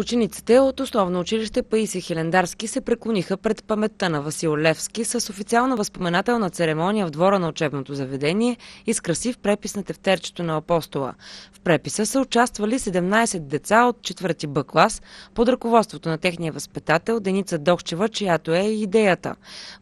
Учениците от основно училище Паиси Хилендарски се преклониха пред паметта на Васил Левски с официална възпоменателна церемония в двора на учебното заведение и с красив препис на тефтерчето на апостола. В преписа са участвали 17 деца от 4 Б клас под ръководството на техния възпитател Деница Дохчева, чиято е идеята.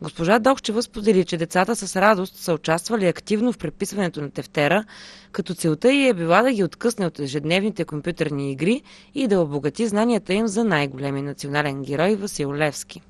Госпожа Дохчева сподели, че децата с радост са участвали активно в преписването на тефтера, като целта й е била да ги откъсне от ежедневните компютърни игри и да обогати знанията им за най-големия национален герой Васил Левски.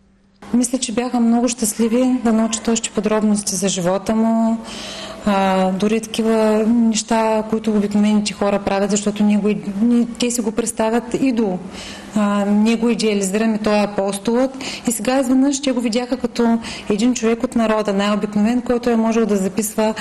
Мисля, че бяха много щастливи да научат още подробности за живота му, а, дори такива неща, които обикновените хора правят, защото ние го, ние, те си го представят идол. А, ние го идеализираме, той е апостолът и сега изведнъж те го видяха като един човек от народа, най-обикновен, който е можел да записва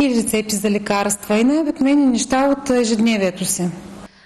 и рецепти за лекарства и най-обикновени неща от ежедневието си.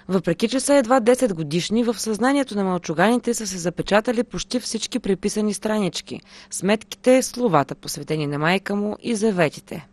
Въпреки, че са едва 10 годишни, в съзнанието на мълчуганите са се запечатали почти всички приписани странички. Сметките, словата посветени на майка му и заветите.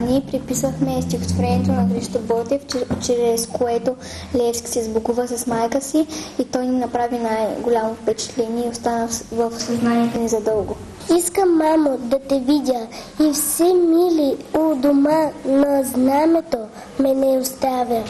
Ние приписахме стихотворението на Христо Ботев, чрез което Левски се сбогува с майка си и той ни направи най-голямо впечатление и остана в съзнанието ни задълго. Искам, мамо, да те видя и все мили у дома на знамето ме не оставя.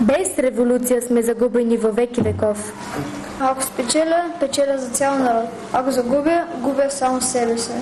Без революция сме загубени във веки веков. Ако спечеля, печеля за цял народ. Ако загубя, губя само себе си.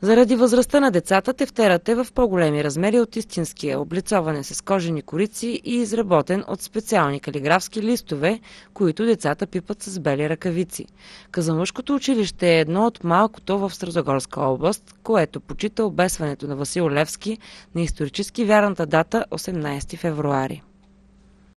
Заради възрастта на децата, тефтерът е в по-големи размери от истинския, облицоване с кожени корици и изработен от специални калиграфски листове, които децата пипат с бели ръкавици. Казамъжкото училище е едно от малкото в Средогорска област, което почита обесването на Васил Левски на исторически вярната дата 18 февруари.